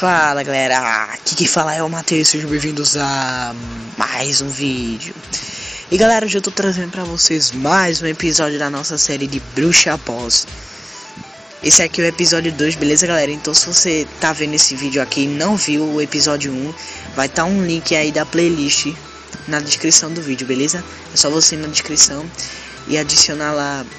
Fala galera, aqui que fala é o Matheus, sejam bem-vindos a mais um vídeo. E galera, hoje eu tô trazendo pra vocês mais um episódio da nossa série de Bruxa Boss. Esse aqui é o episódio 2, beleza galera? Então se você tá vendo esse vídeo aqui e não viu o episódio 1 Vai estar tá um link aí da playlist na descrição do vídeo, beleza? É só você ir na descrição e adicionar lá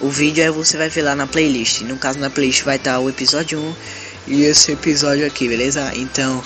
o vídeo Aí você vai ver lá na playlist. No caso na playlist vai estar tá o episódio 1 e esse episódio aqui, beleza? Então,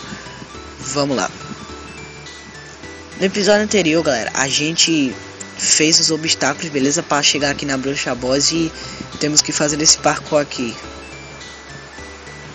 vamos lá. No episódio anterior, galera, a gente fez os obstáculos, beleza? Para chegar aqui na Bruxa Boss e temos que fazer esse parkour aqui.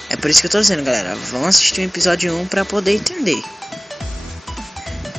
É por isso que eu tô dizendo, galera. Vamos assistir o episódio 1 para poder entender.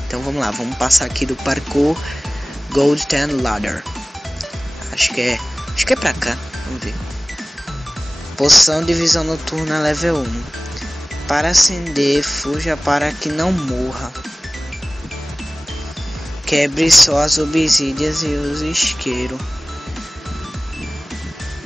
Então vamos lá, vamos passar aqui do parkour Gold Ten Ladder. Acho que é, acho que é pra cá. Vamos ver. Poção de visão noturna level 1. Para acender, fuja para que não morra. Quebre só as obsídias e os isqueiros.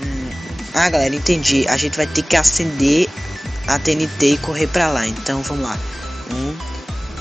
Hum. Ah, galera, entendi. A gente vai ter que acender a TNT e correr pra lá. Então, vamos lá. Um,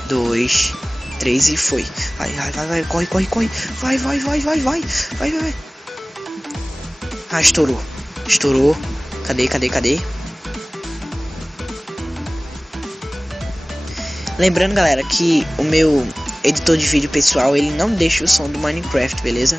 dois, três e foi. Vai, vai, vai, vai. Corre, corre, corre. Vai, vai, vai, vai, vai. Vai, vai, vai. Ah, estourou. Estourou. Cadê, cadê, cadê? Lembrando, galera, que o meu editor de vídeo pessoal, ele não deixa o som do Minecraft, beleza?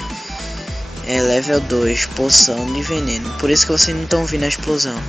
É level 2, poção de veneno. Por isso que vocês não estão ouvindo a explosão.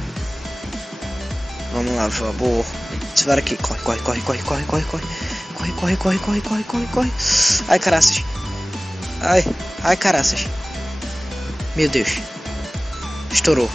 Vamos lá, por favor. Espera aqui. Corre, corre, corre, corre, corre, corre, corre. Corre, corre, corre, corre, corre, corre, corre. Ai, caraças. Ai, ai, caraças. Meu Deus. Estourou.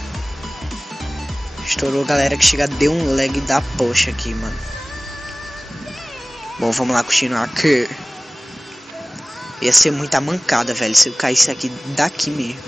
Estourou, galera, que chega deu um lag da poxa aqui, mano. Bom, vamos lá continuar aqui. Ia ser muita mancada, velho, se eu caísse aqui daqui mesmo.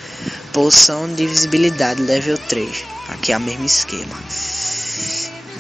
Poção de visibilidade, level 3. Aqui é a mesma esquema.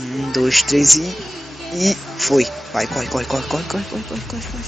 Um, dois, três e... E foi. Vai, corre, corre, corre, corre, corre, corre, corre, corre, corre.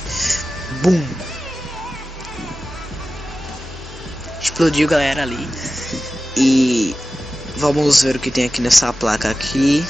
Bum. Explodiu, galera, ali. E Vamos ver o que tem aqui nessa placa aqui.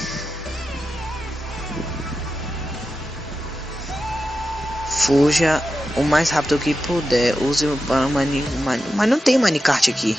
Fuja o mais rápido que puder. Use para mani, mani, mas não tem minecart aqui.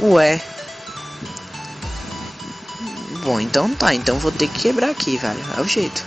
Ué. Bom, então tá. Então vou ter que quebrar aqui, velho. É o jeito.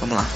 Vamos lá.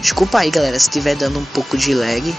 Desculpa aí, galera, se estiver dando um pouco de lag.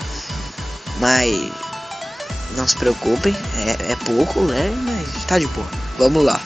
Mas não se preocupem, é, é pouco, né? Mas tá de boa. Vamos lá.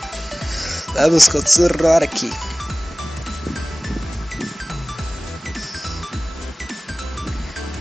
Vamos continuar aqui.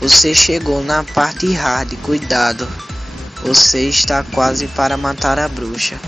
Você chegou na parte hard, cuidado. Você está quase para matar a bruxa.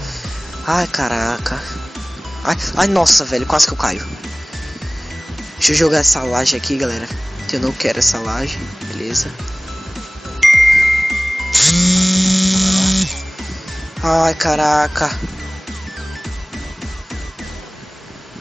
Ai, caraca. Ai, ai, nossa, velho, quase que eu caio. Deixa eu jogar essa laje aqui, galera. Eu não quero essa laje, beleza? Ai, caraca.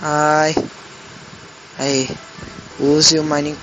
Ai. Aí. Use o mine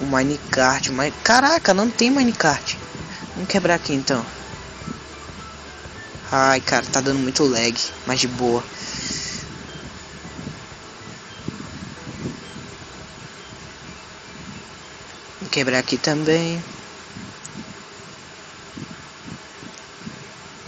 o minecart, mas caraca, não tem minecart. Vamos quebrar aqui então. Ai, cara, tá dando muito lag, mas de boa. Vou quebrar aqui também.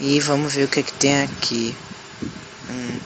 E vamos ver o que, é que tem aqui. Hum.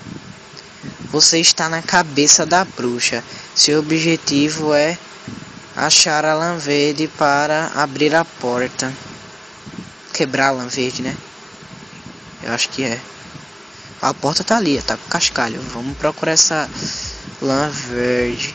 Você está na cabeça da bruxa. Seu objetivo é achar a lã verde para abrir a porta. Quebrar a lã verde, né? Eu acho que é. A porta tá ali, tá com cascalho. Vamos procurar essa lã verde.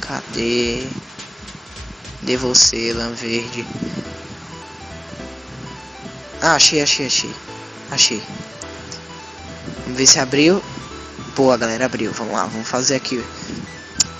Cadê? De você, lã verde. Ah, achei, achei, achei. Achei. Vamos ver se abriu. Boa, galera, abriu. Vamos lá, vamos fazer aqui.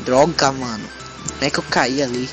Droga, mano. Como é que eu caí ali?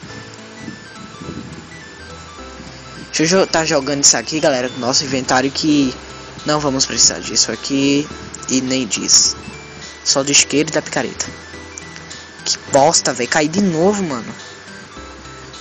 Deixa eu estar tá jogando isso aqui, galera, no nosso inventário que não vamos precisar disso aqui e nem disso. Só do isqueiro e da picareta. Que bosta, velho. Caí de novo, mano.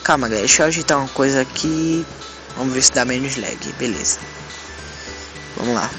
Calma, galera. Deixa eu agitar uma coisa aqui. Vamos ver se dá menos lag. Beleza. Vamos lá.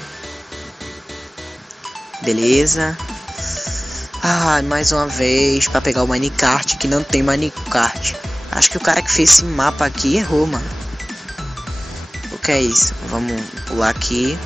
Beleza. Ah, mais uma vez para pegar o minecart que não tem minecart. Acho que o cara que fez esse mapa aqui errou, mano. O que é isso? Vamos pular aqui.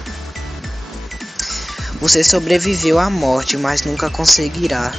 Você sobreviveu à morte, mas nunca conseguirá.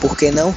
Por que não?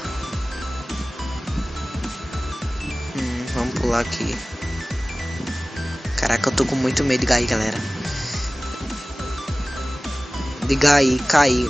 Hum, vamos pular aqui. Caraca, eu tô com muito medo de cair, galera. De cair, cair.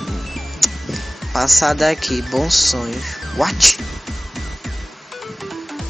Passar daqui, bons sonhos. What?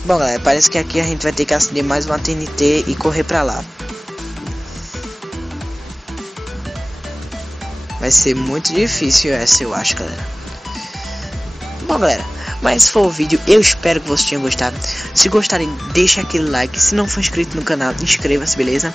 Bom, galera, parece que aqui a gente vai ter que acender mais uma TNT e correr pra lá. Vai ser muito difícil essa, eu acho, galera. Bom, galera, mas for o vídeo, eu espero que vocês tenham gostado. Se gostarem, deixa aquele like. Se não for inscrito no canal, inscreva-se, beleza?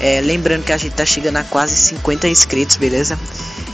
É, lembrando que a gente tá chegando a quase 50 inscritos, beleza?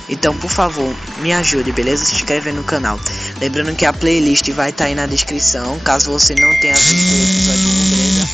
Então, por favor, me ajude, beleza? Se inscreve no canal. Lembrando que a playlist vai estar tá aí na descrição, caso você não tenha visto o episódio 1, beleza?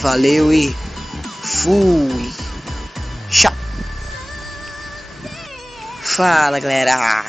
Valeu e fui! Tchau! Fala, galera!